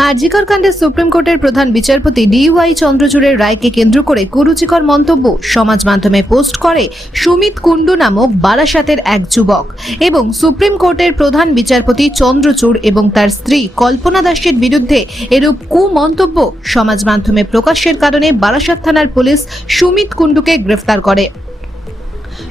হার্জিকর কাণ্ডে সুপ্রিম কোর্টের প্রধান বিচারপতি ডিওয়াই চন্দ্রচূড়ের রায়কে কেন্দ্র করে কুরুচিকর মন্তব্য সমাজ মাধ্যমে পোস্ট করে সুমিত কুণ্ডু নামক বারাসাতের এক যুবক। এবং সুপ্রিম কোর্টের প্রধান বিচারপতি চন্দ্রচূড় এবং তার স্ত্রী কল্পনা দাসের বিরুদ্ধে এরূপ কুমন্তব্য সমাজ মাধ্যমে প্রকাশের কারণে বারাসাত থানার পুলিশ সুমিত কুণ্ডুকে গ্রেফতার করে।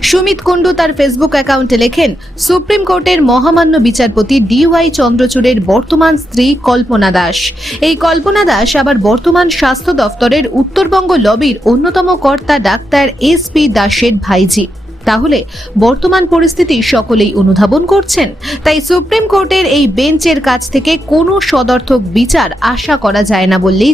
সুমিত কুণ্ডু তার ফেসবুক অ্যাকাউন্টে লেখেন, সুপ্রিম কোর্টের মহামান্য বিচারপতি ডিওয়াই চন্দ্রচূড়ের বর্তমান স্ত্রী কল্পনা দাস। এই কল্পনা দাস আবার বর্তমান স্বাস্থ্য দফতরের উত্তরবঙ্গ লবির অন্যতম কর্তা ডাক্তার এস পি দাসের ভাইজি। তাহলে বর্তমান পরিস্থিতি সকলেই অনুধাবন করছেন? তাই সুপ্রিম কোর্টের এই বেঞ্চের কাছ থেকে কোনো সদর্থক বিচার আশা করা যায় না বললেই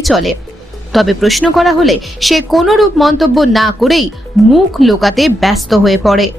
চলে। তবে প্রশ্ন করা হলে সে কোনরূপ মন্তব্য না করেই মুখ লোকাতে ব্যস্ত হয়ে পড়ে।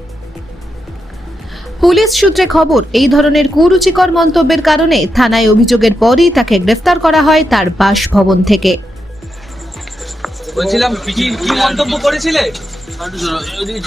পুলিশ সূত্রে খবর, এই ধরনের কুরুচিকর মন্তব্যের কারণে থানায় অভিযোগের পরই তাকে গ্রেফতার করা হয় তার বাসভবন থেকে। বলছিলাম, কি মন্তব্য করেছিলে?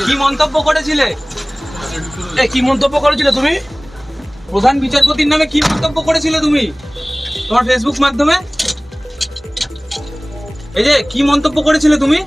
কি মন্তব্য করেছিলে? এ, কি মন্তব্য তুমি? প্রধান বিচারপতির নামে কি মন্তব্য করেছিলে তুমি? তোমার ফেসবুক মাধ্যমে? এই যে, কি মন্তব্য করেছিলে তুমি?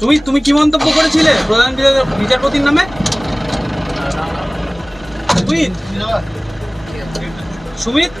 তুমি তুমি কি মন্তব্য করেছিলে প্রধান বিচারপতির নামে? সুমিত? সুমিত?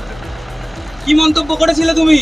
কি মন্তব্য করেছিলে তুমি?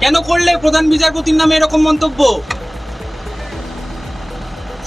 কেন করলে প্রধান বিচারপতির নামে এরকম মন্তব্য?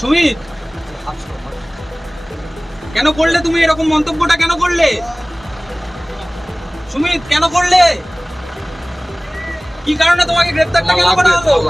সুমিত? কেন করলে তুমি এরকম মন্তব্যটা কেন করলে? সুমিত, কেন করলে? কি কারণে তোমাকে গ্রেফতারটা কেন করা হলো?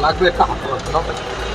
লাগবে। একটা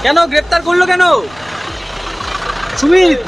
কেন গ্রেফতার করল কেন? সুমিত!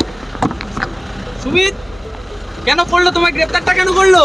সুমিত! কেন করল? তোমার গ্রেফতারটা কেন করল?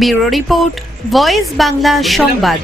ব্যুরো রিপোর্ট ভয়েস বাংলা সংবাদ।